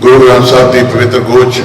ਗੁਰੂ ਗ੍ਰੰਥ ਸਾਹਿਬ ਦੀ ਪਵਿੱਤਰ ਗੋਚ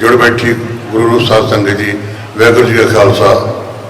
ਜੁੜ ਬੈਠੀ ਗੁਰੂ ਰੂਪ ਸਾਧ ਸੰਗਤ ਜੀ, ਵਾਹਿਗੁਰੂ ਜੀ ਕਾ ਖਾਲਸਾ,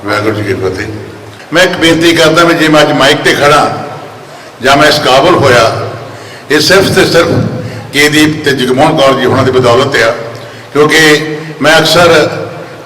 ਵਾਹਿਗੁਰੂ ਜੀ ਕੀ ਫਤਿਹ। ਮੈਂ ਇੱਕ ਬੇਨਤੀ ਕਰਦਾ ਵੀ ਜੇ ਮੈਂ ਅੱਜ ਮਾਈਕ ਤੇ ਖੜਾ ਜਾਂ ਮੈਂ ਇਸ ਕਾਬਲ ਹੋਇਆ, ਇਹ ਸਿਰਫ ਤੇ ਸਿਰਫ ਕੇਦੀਪ ਤੇ ਜਗਮੋਹਨ ਕੌਰ ਜੀ ਉਹਨਾਂ ਦੀ ਬਦੌਲਤ ਆ, ਕਿਉਂਕਿ ਮੈਂ ਅਕਸਰ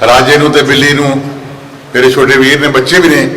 ਰਾਜੇ ਨੂੰ ਤੇ ਬਿੱਲੀ ਨੂੰ, ਮੇਰੇ ਛੋਟੇ ਵੀਰ ਨੇ, ਬੱਚੇ ਵੀ ਨੇ,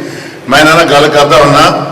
ਮੈਂ ਇਹਨਾਂ ਨਾਲ ਗੱਲ ਕਰਦਾ ਹੁੰਨਾ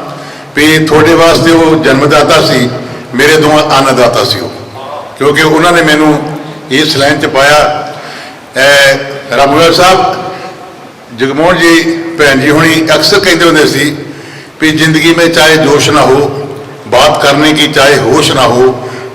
ਵੀ ਤੁਹਾਡੇ ਵਾਸਤੇ ਉਹ ਜਨਮਦਾਤਾ ਸੀ, ਮੇਰੇ ਦੋਵਾਂ ਅੰਨਦਾਤਾ ਸੀ ਉਹ। ਕਿਉਂਕਿ ਉਹਨਾਂ ਨੇ ਮੈਨੂੰ ਇਸ ਲਾਈਨ 'ਚ ਪਾਇਆ ਐ ਰਾਮਗੜ ਸਾਹਿਬ ਜਗਮੋਹਨ ਜੀ ਭੈਣ ਜੀ ਹੁਣੀ ਅਕਸਰ ਕਹਿੰਦੇ ਹੁੰਦੇ ਸੀ ਵੀ ਜ਼ਿੰਦਗੀ में चाहे जोश ना हो बात करने की चाहे होश ना हो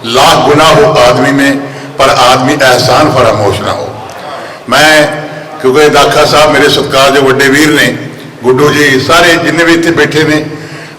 लाख गुना हो आदमी में पर आदमी एहसान फरामोश ना हो ਮੈਂ ਕਿਉਂਕਿ ਦਾਖਾ ਸਾਹਿਬ ਮੇਰੇ ਸਤਿਕਾਰਯੋਗ ਵੱਡੇ ਵੀਰ ਨੇ ਗੁੱਡੂ ਜੀ ਸਾਰੇ ਜਿੰਨੇ ਵੀ ਇੱਥੇ ਬੈਠੇ ਨੇ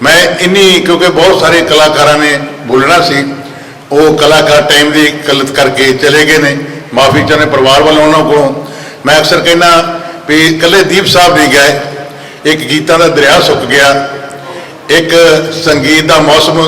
ਮੈਂ ਇੰਨੀ ਕਿਉਂਕਿ ਬਹੁਤ ਸਾਰੇ ਕਲਾਕਾਰਾਂ ਨੇ ਬੋਲਣਾ ਸੀ ਉਹ ਕਲਾਕਾਰ ਟਾਈਮ ਦੀ ਕਲਤ ਕਰਕੇ ਚਲੇ ਗਏ ਨੇ। ਮਾਫੀ ਚਾਹਨੇ ਪਰਿਵਾਰ ਵੱਲੋਂ ਉਹਨਾਂ ਕੋਲੋਂ। ਮੈਂ ਅਕਸਰ ਕਹਿੰਦਾ ਵੀ ਇਕੱਲੇ ਦੀਪ ਸਾਹਿਬ ਨਹੀਂ ਗਏ। ਇੱਕ ਗੀਤਾਂ ਦਾ ਦਰਿਆ ਸੁੱਕ ਗਿਆ। ਇੱਕ ਸੰਗੀਤ ਦਾ ਮੌਸਮ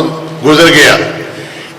ਗੁਜ਼ਰ ਗਿਆ।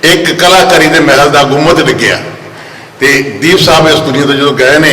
ਇੱਕ ਕਲਾਕਾਰੀ ਦੇ ਮਹਿਲ ਦਾ ਗੁੰਮਤ ਡਿੱਗਿਆ ਤੇ ਦੀਪ ਸਾਹਿਬ ਇਸ ਦੁਨੀਆ ਤੋਂ ਜਦੋਂ ਗਏ ਨੇ,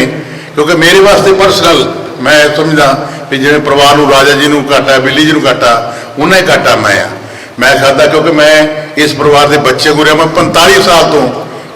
ਕਿਉਂਕਿ ਮੇਰੇ ਵਾਸਤੇ ਪਰਸਨਲ ਮੈਂ ਸਮਝਦਾ ਵੀ ਜਿਵੇਂ ਪਰਿਵਾਰ ਨੂੰ ਰਾਜਾ ਜੀ ਨੂੰ ਘਾਟਾ, ਬਿੱਲੀ ਜੀ ਨੂੰ ਘਾਟਾ, ਉਹਨਾਂ ਹੀ ਘਾਟਾ ਮੈਂ ਆ। ਮੈਂ ਖਾਦਾ ਕਿਉਂਕਿ ਮੈਂ ਇਸ ਪਰਿਵਾਰ ਦੇ ਬੱਚੇ ਗੁਰਿਆ ਮੈਂ 45 ਸਾਲ ਤੋਂ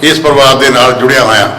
ਇਸ ਪਰਿਵਾਰ ਦੇ ਨਾਲ ਜੁੜਿਆ ਹੋਇਆ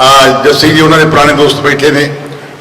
ਆ, ਜੱਸੀ ਜੀ ਉਹਨਾਂ ਦੇ ਪੁਰਾਣੇ ਦੋਸਤ ਬੈਠੇ ਨੇ,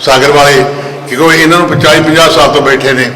ਸਾਗਰ ਵਾਲੇ, ਕਿਉਂਕਿ ਇਹਨਾਂ ਨੂੰ 40 50 ਸਾਲ ਤੋਂ ਬੈਠੇ ਨੇ।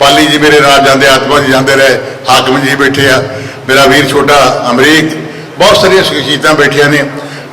ਪਾਲੀ ਜੀ ਮੇਰੇ ਨਾਲ ਜਾਂਦੇ, ਆਤਮਾ ਜੀ ਜਾਂਦੇ ਰਹੇ, ਹਾਕਮ ਜੀ ਬੈਠੇ ਆ, ਮੇਰਾ ਵੀਰ ਛੋਟਾ ਅਮਰੀਕ, ਬਹੁਤ ਸਾਰੀਆਂ ਸ਼ਖਸੀਅਤਾਂ ਬੈਠੀਆਂ ਨੇ।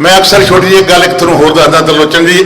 ਮੈਂ ਅਕਸਰ ਛੋਟੀ ਜਿਹੀ ਗੱਲ ਇੱਕ ਤੁਹਾਨੂੰ ਹੋਰ ਦੱਸਦਾ ਤਰਲੋਚਨ ਜੀ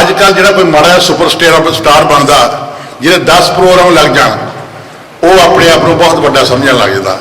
ਅੱਜ ਕੱਲ ਜਿਹੜਾ ਕੋਈ ਮਾੜਾ ਜਿਹਾ ਸੁਪਰਸਟਾਰ ਸਟਾਰ ਬਣਦਾ, ਜਿਹਦੇ 10 ਪ੍ਰੋਗਰਾਮ ਲੱਗ ਜਾਣ ਉਹ ਆਪਣੇ ਆਪ ਨੂੰ ਬਹੁਤ ਵੱਡਾ ਸਮਝਣ ਲੱਗ ਜਾਂਦਾ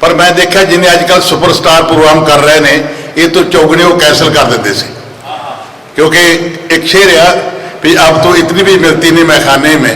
ਪਰ ਮੈਂ ਦੇਖਿਆ ਜਿੰਨੇ ਅੱਜ ਕੱਲ ਸੁਪਰਸਟਾਰ ਪ੍ਰੋਗਰਾਮ ਕਰ ਰਹੇ ਨੇ ਇਹ ਤੋਂ ਚੌਗਣੇ ਉਹ ਕੈਂਸਲ ਕਰ ਦਿੰਦੇ ਸੀ क्योंकि एक शेर है कि अब तो इतनी भी मिलती नहीं मैखाने में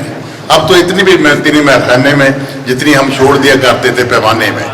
अब तो इतनी भी मिलती नहीं मैखाने में जितनी हम छोड़ दिया करते थे पैमाने में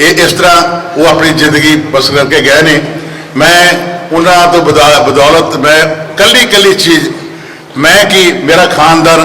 ਇਹ ਇਸ ਤਰ੍ਹਾਂ ਉਹ ਆਪਣੀ ਜ਼ਿੰਦਗੀ ਬਸ ਕਰਕੇ ਗਏ ਨੇ ਮੈਂ ਉਹਨਾਂ ਤੋਂ ਬਦਾ- ਬਦੌਲਤ ਮੈਂ ਕੱਲੀ ਕੱਲੀ ਚੀਜ਼ ਮੈਂ ਕੀ ਮੇਰਾ ਖਾਨਦਾਨ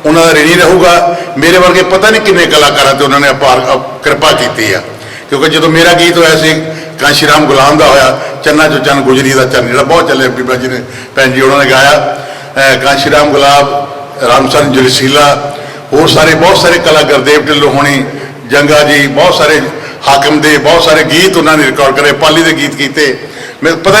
ਉਹਨਾਂ ਦਾ ਰਣੀ ਰਹੂਗਾ ਮੇਰੇ ਵਰਗੇ ਪਤਾ ਨਹੀਂ ਕਿੰਨੇ ਕਲਾਕਾਰਾਂ ਤੇ ਉਹਨਾਂ ਨੇ ਅਪਾਰ ਕਿਰਪਾ ਕੀਤੀ ਆ। ਕਿਉਂਕਿ ਜਦੋਂ ਮੇਰਾ ਗੀਤ ਹੋਇਆ ਸੀ ਕਾਂਸ਼ੀ ਰਾਮ ਗੁਲਾਮ ਦਾ ਹੋਇਆ, ਚੰਨਾ ਚੋ ਚੰਨ ਗੁਜਰੀ ਦਾ ਚੰਨ ਜਿਹੜਾ ਬਹੁਤ ਚੱਲਿਆ ਬੀਬਾ ਜੀ ਨੇ, ਭੈਣ ਜੀ ਉਹਨਾਂ ਨੇ ਗਾਇਆ। ਅਹ ਕਾਂਸ਼ੀ ਰਾਮ ਗੁਲਾਬ ਰਾਮਸਰਨ ਜਲਸੀਲਾ, ਹੋਰ ਸਾਰੇ ਬਹੁਤ ਸਾਰੇ ਕਲਾਕਾਰ ਦੇਵ ਢਿੱਲੋਂ ਹੋਣੀ, ਜੰਗਾ ਜੀ, ਬਹੁਤ ਸਾਰੇ ਹਾਕਮ ਦੇ, ਬਹੁਤ ਸਾਰੇ ਗੀਤ ਉਹਨਾਂ ਨੇ ਰਿਕਾਰਡ ਕਰੇ, ਪਾਲੀ ਦੇ ਗੀਤ ਕੀਤੇ। ਮੈਂ ਪਤਾ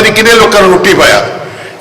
ਨਹੀਂ ਕਿੰਨੇ ਲੋਕਾਂ ਨੂੰ ਰੋਟੀ ਪਾਇਆ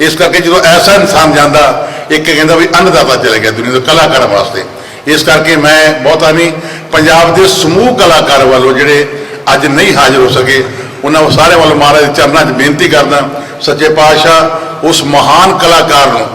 ਇਸ ਕਰਕੇ ਜਦੋਂ ਐਸਾ ਇਨਸਾਨ ਜਾਂਦਾ, ਇੱਕ ਕਹਿੰਦਾ ਵੀ ਅੰਨਦਾਤਾ ਚਲੇ ਗਿਆ ਦੁਨੀਆ ਤੋਂ ਕਲਾਕਾਰਾਂ ਵਾਸਤੇ। ਇਸ ਕਰਕੇ ਮੈਂ ਬਹੁਤਾ ਨਹੀਂ, ਪੰਜਾਬ ਦੇ ਸਮੂਹ ਕਲਾਕਾਰ ਵੱਲੋਂ ਜਿਹੜੇ ਅੱਜ ਨਹੀਂ ਹਾਜ਼ਰ ਹੋ ਸਕੇ, ਉਹਨਾਂ ਸਾਰੇ ਵੱਲੋਂ ਮਹਾਰਾਜ ਦੇ ਚਰਨਾਂ 'ਚ ਬੇਨਤੀ ਕਰਦਾ, ਸੱਚੇ ਪਾਤਸ਼ਾਹ ਉਸ ਮਹਾਨ ਕਲਾਕਾਰ ਨੂੰ,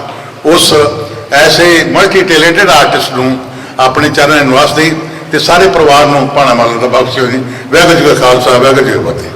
ਉਸ ਐਸੇ ਮਲਟੀ ਟੈਲੈਂਟਡ ਆਰਟਿਸਟ ਨੂੰ ਆਪਣੇ ਚਰਨਾਂ ਨਿਵਾਸ ਦੇ ਤੇ ਸਾਰੇ ਪਰਿਵਾਰ ਨੂੰ ਭਾਣਾ ਮਾਲਣ ਦਾ ਬਖਸ਼ਿਓ ਜੀ ਵਾਹਿਗੁਰੂ ਜੀ ਕਾ ਖਾਲਸਾ, ਵਾਹਿਗੁਰੂ ਜੀ ਕੀ ਫਤਿਹ।